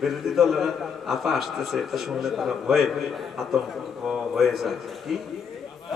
বিরোধী দলেরা আপা আসতেছে এটা শুনলে তারা ভয়ে আতঙ্ক হয়ে যায়। কি?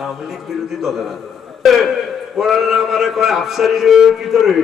আওয়ামী লীগ বিরোধী দলেরা। কোরআন আমারে কয় আফসারি রে ভিতরে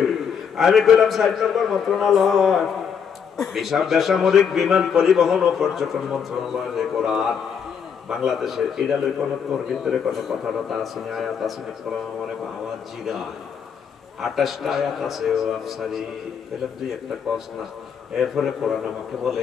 আমি কইলাম সাইড নম্বর মন্ত্রণালয়। বিশাল বেসামরিক বিমান পরিবহন ও পর্যটন মন্ত্রণালয় কোরআন। বাংলাদেশের এটা লই কোন তোর ভিতরে কোন কথা টথা আছে নি? আয়াত আছে নি? কোরআন মানে আওয়াজ জিগা আঠাশটা আয়াত আছে ও আফসারি। দুই একটা কস না। এরপরে কোরআন আমাকে বলে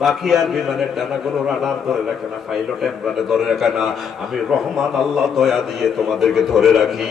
পাখি আর বিমানের ডানাগুলো রাডার ধরে রাখে না পাইলট এমরানে ধরে রাখে না। আমি রহমান, আল্লাহ দয়া দিয়ে তোমাদেরকে ধরে রাখি।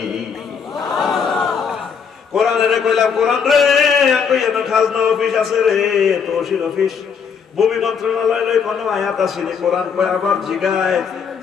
কোরআনে কইলাম, কোরআন রে খাজনা অফিস আছে রে তহসিল অফিস। ভূমি মন্ত্রণালয়ের কোনো আয়াত আছে নি কোরআন কয় আবার জিগায়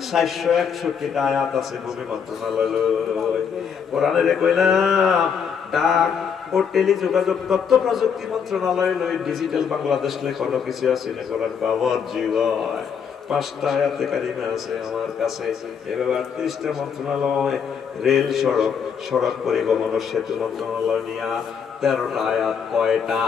চারশো একষট্টিটা আয়াত আছে ভূমি মন্ত্রণালয় কোরআনে রে কইলাম, ডাক ও টেলিযোগাযোগ তথ্য প্রযুক্তি মন্ত্রণালয় লই ডিজিটাল বাংলাদেশ লই কোনো কিছু আছে না কোরআন আবার জিগায়। পাঁচটা আয়াতে কারিমে আছে আমার কাছে। এভাবে আটত্রিশটা মন্ত্রণালয়, রেল, সড়ক সড়ক পরিবহন ও সেতু মন্ত্রণালয় নিয়ে তেরোটা আয়াত, কয়টা?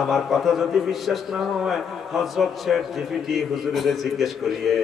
আমার কথা যদি বিশ্বাস না হয় হজরত শেখ জিপিটি হুজুরের জিজ্ঞেস করিয়ে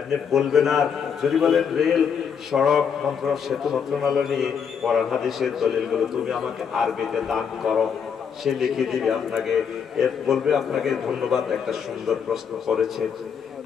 আপনি বলবেন আর যদি বলেন, রেল, সড়ক, মন্ত্র, সেতু, মন্ত্রণালয় নিয়ে পড়ান হাদিসের দলিলগুলো তুমি আমাকে আরবিতে দান করো, সে লিখে দিবে আপনাকে। বলবে, আপনাকে ধন্যবাদ, একটা সুন্দর প্রশ্ন করেছে।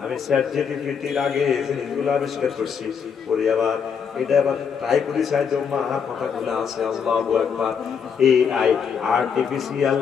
আমি স্যার জিডিপিটির আগে জিনিসগুলো আবিষ্কার করছি, পরে আবার এটা আবার ট্রাই করি তো মা কথাগুলো আছে, আল্লাহু আকবার। এআই আর্টিফিশিয়াল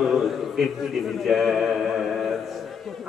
ইন্টেলিজেন্স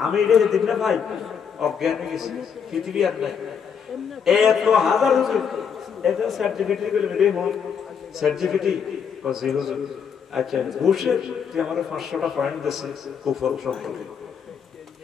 আমি এটা দিন না ভাই? অজ্ঞান হয়ে গেছি, পৃথিবী আর নাই। এত হাজার হুজুর এটা সার্টিফিকেট করে রে হন সার্টিফিকেট কসি হুজুর আচ্ছা ঘুষে তুই আমার পাঁচশোটা পয়েন্ট দিচ্ছে কুফল সম্পর্কে।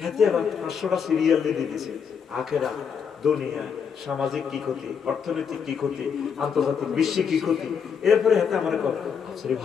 হাতে আবার পাঁচশোটা সিরিয়াল দিয়ে দিয়েছে। আখেরা, দুনিয়া, সামাজিক কি ক্ষতি, অর্থনৈতিক কি ক্ষতি, আন্তর্জাতিক বিশ্বে কি ক্ষতি, এরপরে হাতে আমার কথা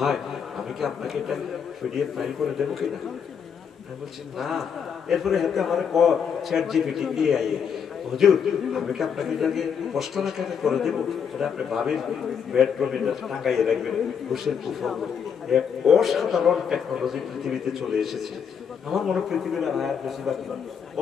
ভাই, আমি কি আপনাকে এটা পিডিএফ ফাইল করে দেবো কিনা? বলছি, না, এরপরে আমার ক চ্যাট জিপিটি এআই হুজুর, আমি কি আপনাকে এটাকে পোস্টার আকারে করে দেবো? এটা আপনি ভাবেন বেডরুমে টাঙ্গাইয়ে রাখবেন ঘুষের এক অসাধারণ টেকনোলজি পৃথিবীতে চলে এসেছে। আমার মনে পৃথিবীর আয়াত বেশি বাকি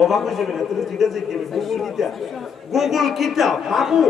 অবাক হয়ে যাবেন, এত জিজ্ঞাসা যে গুগল কিতা গুগল কিতা বাবু!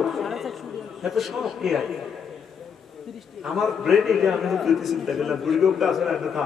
এত সব এআই আমার ব্রেন এটা আমি যদি চিন্তা করলাম আছে না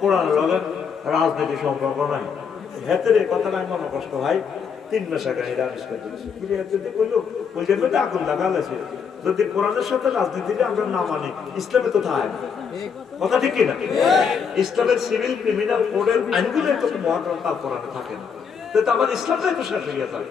কোরআন লগে রাজনীতি সম্পর্ক নাই। হেতের কথাটা আমি মনে কষ্ট ভাই তিন মাস আগে এটা আবিষ্কার করেছি হেতে দিয়ে ওই জন্য তো আগুন লাগাল আছে। যদি কোরআনের সাথে রাজনীতিটা আমরা না মানি, ইসলামে তো থাকে কথা ঠিক কিনা? ইসলামের সিভিল, ক্রিমিনাল কোডের আইনগুলো তো মহাগ্রন্থ কোরআনে থাকে না। তো আমার ইসলামটাই তো শেষ হয়ে যায়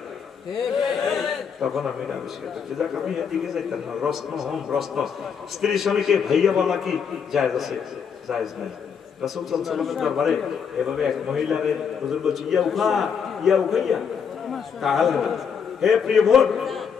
তখন আমি আমি রত্ন রত্ন স্ত্রী স্বামীকে ভাইয়া বলা কি? জায়েজ আছে, জায়েজ নাই। রাসূল সাল্লাল্লাহু আলাইহি ওয়াসাল্লামের দরবারে এভাবে এক মহিলারে হুজুর বলছে ইয়া উখা ইয়া উখাইয়া তাহলে না হে প্রিয় বোন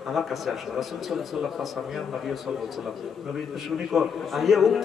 আমার কাছে আসো রাসূল সাল্লাল্লাহু আলাইহি ওয়াসাল্লাম সামিয়ান নবী সাল্লাল্লাহু আলাইহি ওয়াসাল্লাম নবী তো শুনি কর আহিয়া উক্ত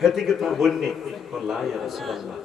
হেতিকে তোর বোন নেই বললা ইয়া রাসূলুল্লাহ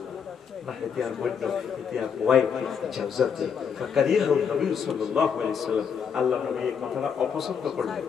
ناحية يا بنو يا بواي جوزتي فكريه النبي صلى الله عليه وسلم আল্লাহ নবী এই কথাটা অপছন্দ করলেন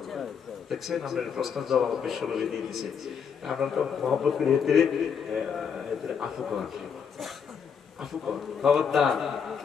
দেখছেন, আমরা প্রশ্ন জবাব বিশ্বকবি দিয়ে দিছে। আমরা তো মহব্বত হেতে আফু কর। আফু কর। খবরদার,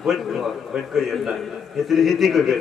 বইন কর, বইন করিয়েন না। হেতে হিতি করবেন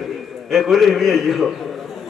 এ করে হেমি আইও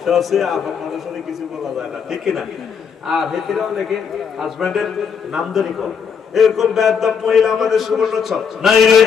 তো সে আমার মানুষের কিছু বলা যায় না, ঠিক না আর হেতিরাও হাজব্যান্ডের নাম ধরি কর। এরকম বেদব মহিলা আমাদের সুবর্ণ ছক নাই রে।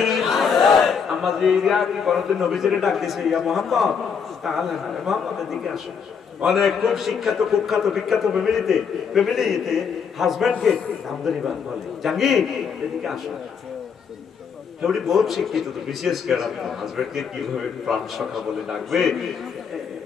আমাদের ইয়া কি করতে নবীজিরে ডাক দিছে ইয়া মোহাম্মদ তাহলে না রে মোহাম্মদ এদিকে আসো। অনেক খুব শিক্ষিত কুখ্যাত বিখ্যাত ফ্যামিলিতে ফ্যামিলিতে হাজবেন্ডকে নামদারি বাদ বলে। জাঙ্গির এদিকে আসো। উনি বহুত শিক্ষিত তো বিশেষ ক্যাডার হাজবেন্ডকে কীভাবে প্রাণ সখা বলে ডাকবে?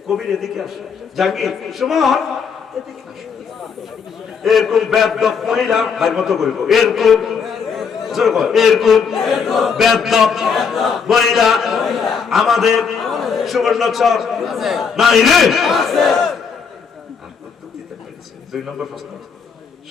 কবির এদিকে আসো। এদিকে আসো এরকম ব্যাপদক মহিলা, ভাই মতো করব। এরকম এরকম ব্যাপদক মহিলা আমাদের সুবর্ণচর নাই রে। দুই নম্বর প্রশ্ন।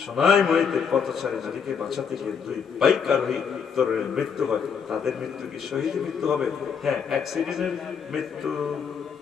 সোনাই মরিতে পথচারী নারীকে বাঁচাতে গিয়ে দুই বাইক আরোহী তরুণের মৃত্যু হয়, তাদের মৃত্যু কি শহীদ মৃত্যু হবে? হ্যাঁ অ্যাক্সিডেন্টের মৃত্যু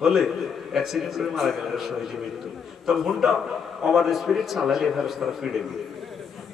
হলে অ্যাক্সিডেন্ট করে মারা গেলে শহীদ মৃত্যু তবে হুন্ডা ওভার স্পিরিট চালালে এভাবে তারা ফিরে গেলে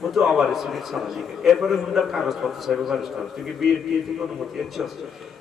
ও তো আবার স্পিড চালালি। এরপরে হুন্ডার কাগজপত্র সাহেব বারিশ করা তুই কি বিয়ের টিয়ে থেকে অনুমতি আনছিস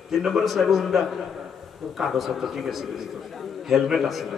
তিন নম্বরে সাহেব হুন্ডা কাগজপত্র ঠিক আছে হেলমেট আছে না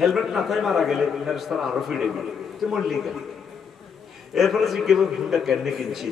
হেলমেট না তাই মারা গেলে ফেরেস্তার আরও ফিরে গেলে তুই মরলি কেন? এরপরে জিজ্ঞেস হুন্ডা কেন কিনছি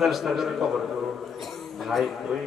ফেরেস্তার করে কবর করো। ভাই, ওই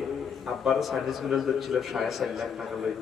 গুলো ছিল সাড়ে চার লাখ টাকা লই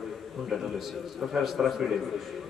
লইছে। তো ফেরেস্তারা ফিরে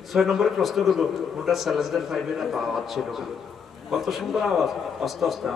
ছয় নম্বরে প্রশ্ন পাইবে না ছিল কত সুন্দর আওয়াজ।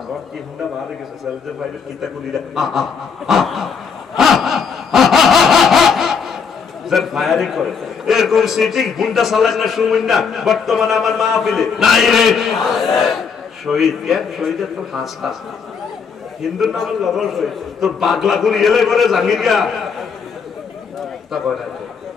আমার কি হুন্ডা গেছে? কিতা করি না? যার ফায়ারিং করে। এরকম সিটিং হুন্ডা চালান না শুনুন না। বর্তমানে আমার মা পিলে শহীদ কে শহীদের তো হাসতা হিন্দুর নাম লবণ তোর পাগলা গুলি এলে করে জাঙ্গির গা তা কয় না।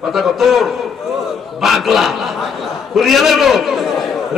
কথা কত পাগলা কুড়িয়ে দেব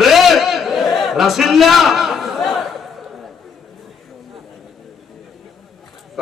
রে রাসিল্লা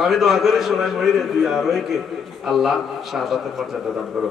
আমি দোয়া করি, সোনাই মরি রে তুই আর ওই কে আল্লাহ শাহাদাতের মর্যাদা দান করো।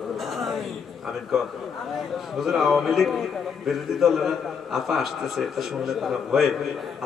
আমিন কর। বুঝলেন আওয়ামী লীগ বিরোধী দলেরা আফা আসতেছে, এটা শুনলে তারা ভয়ে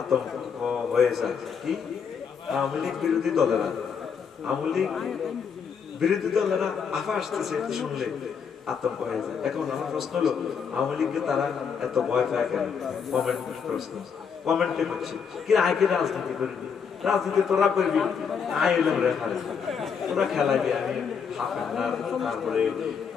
আতঙ্ক হয়ে যায়। কি? আওয়ামী লীগ বিরোধী দলেরা আওয়ামী লীগ বিরোধী দলেরা আফা আসতেছে শুনলে। আতঙ্ক হয়ে যায়। এখন আমার প্রশ্ন হলো, আওয়ামী লীগকে তারা এত ভয় পায় কেন? কমেন্ট প্রশ্ন। কমেন্টে করছে? কি আইকে রাজনীতি করবি? রাজনীতি তোরা করবি? আই এলাম রেফারে তোরা খেলাবি আমি তারপরে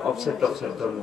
অফসেট টফসেট ধর্ম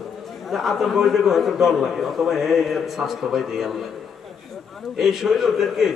আতঙ্ক হয়ে দেখো হয়তো ডর লাগে। অথবা হে স্বাস্থ্য পাই দিয়ে আল্লাহ এই শৈলদেরকে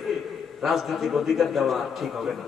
রাজনৈতিক অধিকার দেওয়া ঠিক হবে না।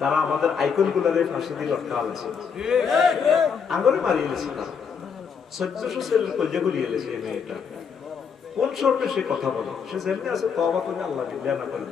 তারা আমাদের আইকন গুলারে ফাঁসি দিয়ে লটকা হয়েছে আঙুলে মারিয়ে গেছে তারা। চোদ্দশো সেলের মেয়েটা। কোন স্বর্ণে সে কথা বলে? সে যেমনি আছে তবা করে আল্লাহ দিলে না করে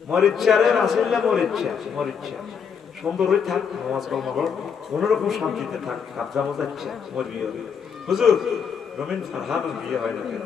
মরিচ্ছা রে রাসিল্লা মরিচ্ছা? মরিচ্ছা। সুন্দর হয়ে থাক, নামাজ কলমা কর কোনোরকম শান্তিতে থাক কাবজা মজাচ্ছা মরবি হুজুর রমিন ফারহানের বিয়ে হয় না কেন?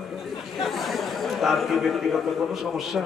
তার কি ব্যক্তিগত কোনো সমস্যা?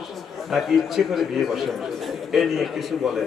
নাকি ইচ্ছে করে বিয়ে বসেন এ নিয়ে কিছু বলে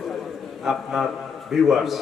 আপনার ভিউয়ার্স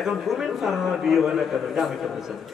এখন রুমিন ফারহানের বিয়ে হয় না কেন? এটা আমি কেন জানি?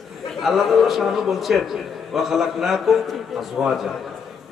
আল্লাহ তাআলা শাহানু বলছেন ওয়া খালাকনাকুম আজওয়াজা।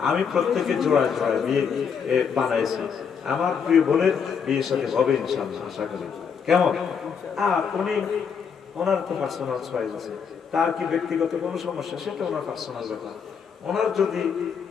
আমি প্রত্যেকে জোড়া জোড়া বিয়ে বানাইছি। আমার প্রিয় বোনের বিয়ের সাথে হবে ইনশাআল্লাহ, আশা করি। কেমন? আর উনি ওনার তো পার্সোনাল চয়েস আছে। তার কি ব্যক্তিগত কোনো সমস্যা? সেটা ওনার পার্সোনাল ব্যাপার। ওনার যদি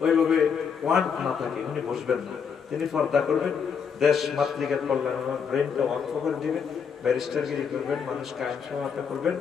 ওইভাবে ওয়ান্ট না থাকে, উনি বসবেন না। তিনি পর্দা করবেন, দেশ মাতৃকার কল্যাণ ওনার ব্রেনটা অর্থ করে দিবেন ব্যারিস্টারগিরি করবেন, মানুষ কায়েম সহায়তা করবেন,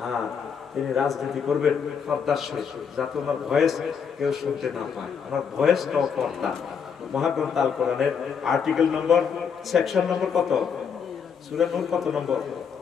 আর তিনি রাজনীতি করবেন পর্দার সহিত, যাতে ওনার ভয়েস কেউ শুনতে না পায়। ওনার ভয়েসটাও পর্দা। মহাগ্রন্থ আল কোরআনের আর্টিকেল নম্বর সেকশন নম্বর কত? সূরা নূর কত নম্বর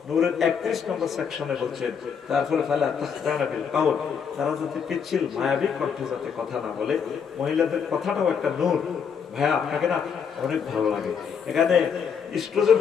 নূরের 31 নম্বর সেকশনে বলছেন তারপরে তারা পিচ্ছিল, মায়াবী কণ্ঠে যাতে কথা না বলে, মহিলাদের কথাটাও একটা নূর। ভাইয়া, আপনাকে না অনেক ভালো লাগে। এখানে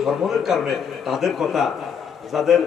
হরমোনের কারণে তাদের কথা, যাদের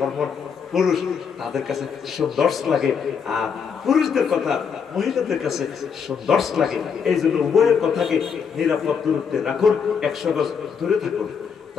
হরমোন পুরুষ, তাদের কাছে সুন্দর লাগে, আর পুরুষদের কথা, মহিলাদের কাছে সুন্দর লাগে। এই জন্য উভয়ের কথাকে নিরাপদ দূরত্বে রাখুন, একশো গজ দূরে থাকুন।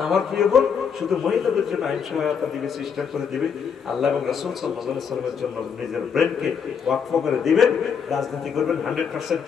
আমার প্রিয় বোন, শুধু মহিলাদের জন্য আইন সহায়তা দিবে সিস্টেম করে দিবে। আল্লাহ এবং রাসুল সাল্লাহ সাল্লামের জন্য নিজের ব্রেনকে ওয়াকফ করে দিবেন। রাজনীতি করবেন হান্ড্রেড পার্সেন্ট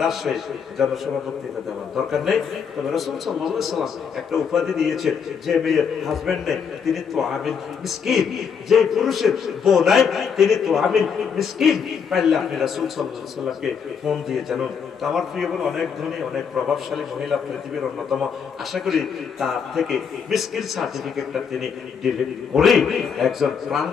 দাস হয়ে জনসভা বক্তৃতা দেওয়ার দরকার নেই। তবে রসুল সাল্লাহ একটা উপাধি দিয়েছে যে মেয়ের হাজবেন্ড নেই, তিনি তো আমিন, মিসকিন। যে পুরুষের বউ নাই, তিনি তো আমিন, মিসকিন। পাইলে আপনি রাসুল সাল্লাহ সাল্লামকে ফোন দিয়ে জানুন। তো আমার প্রিয় বোন, অনেক ধনী, অনেক প্রভাবশালী মহিলা পৃথিবীর অন্যতম। আশা করি তার থেকে মিসকিন সার্টিফিকেটটা তিনি ডিলিট করে একজন প্রাণ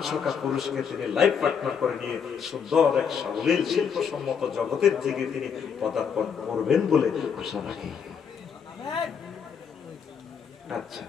সকা পুরুষকে তিনি লাইফ পার্টনার করে নিয়ে সুন্দর এক সাবলীল শিল্পসম্মত জগতের দিকে তিনি পদার্পণ করবেন বলে আশা রাখি। আচ্ছা।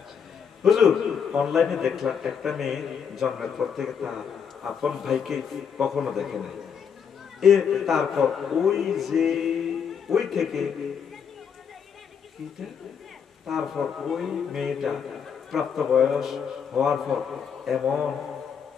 হুজুর অনলাইনে দেখলাম একটা মেয়ে জন্মের পর থেকে তার আপন ভাইকে কখনো দেখে নাই। এ, তারপর ওই যে, ওই থেকে? তারপর ওই মেয়েটা প্রাপ্ত বয়স হওয়ার পর, এমন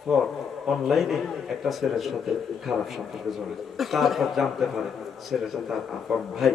পর অনলাইনে একটা ছেলের সাথে খারাপ সম্পর্কে জড়ায় তারপর জানতে পারে ছেলেটা তার আপন ভাই।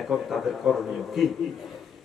এখন তাদের করণীয় কি?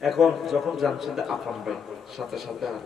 এখন যখন জানছে যে আপন ভাই, সাথে সাথে আর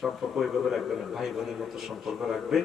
সম্পর্ক ওইভাবে রাখবে না ভাই বোনের মতো সম্পর্ক রাখবে।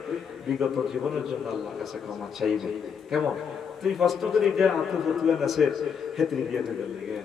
বিগত জীবনের জন্য আল্লাহর কাছে ক্ষমা চাইবে। কেমন? তুই কষ্ট করে যে হাতে ফতুয়া আছে হেতরি দিয়ে দেবে লেগে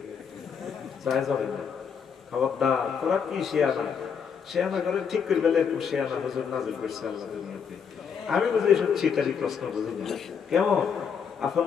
চাই যাবে না। খবরদার, তোরা কি শেয়ানা শেয়ানা করে ঠিক করে শেয়ানা করছে আল্লাহ দুনিয়াতে। আমি বুঝি এসব প্রশ্ন বুঝি না। কেমন?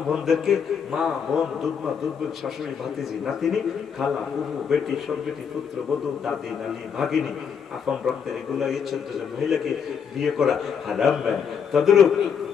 বোনদেরকে মা, বোন, দুধমা, দুধবোন, শাশুড়ি, ভাতিজি, নাতিনি, খালা বেটি সব বেটি পুত্র, বধূ, দাদি, নানি, ভাগিনী, আপন রক্তের এগুলো এই চোদ্দ জন মহিলাকে বিয়ে করা হারাম নয় তদরূপ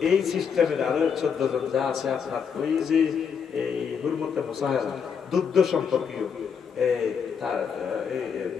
এই সিস্টেমের আরও চোদ্দ জন যা আছে আপনার ওই যে এই হুরমতে মুসাহেরা, দুগ্ধ সম্পর্কীয় এই তার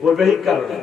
বৈবাহিক কারণে।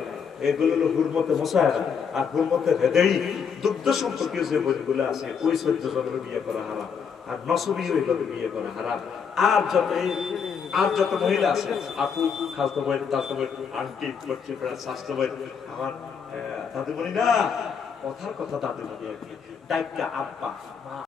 এগুলো হলো হুরমতে মুসাহেরা আর হুরমতে হৃদয়ী দুগ্ধ সম্পর্কীয় যে বইগুলো আছে, ওই চোদ্দ জনের বিয়ে করা হারাম। আর নসবী ওইভাবে বিয়ে করা হারাম। আর যত আর যত মহিলা আছে, আপু, খালতো বই তাতো বই আন্টি করছে স্বাস্থ্য বই আমার দাদুমণি না, কথার কথা দাদুমণি আর কি। ডাইকা আব্বা